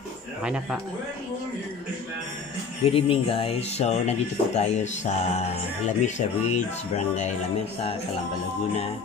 Okay na pa. Good evening guys. So, nandito po tayo sa Lamesa Ridge, Barangay Lamesa, Calamba, Laguna.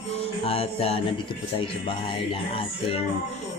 At ah, nandito po tayo sa bahay ng ating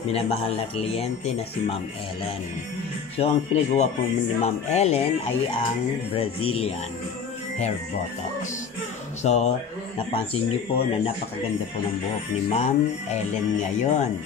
minamahal na kliyente na si Ma'am Ellen. So, ang pinagawa po ni Ma'am Ellen ay ang Brazilian hair botox. So, napansin niyo po na napakaganda po ng buhok ni Ma'am Ellen ngayon.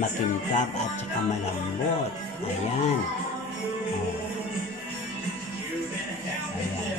Makimkap at saka malambot. Ayan. Oh. Ayan.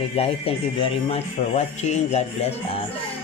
Okay guys, thank you very much for watching. God bless us.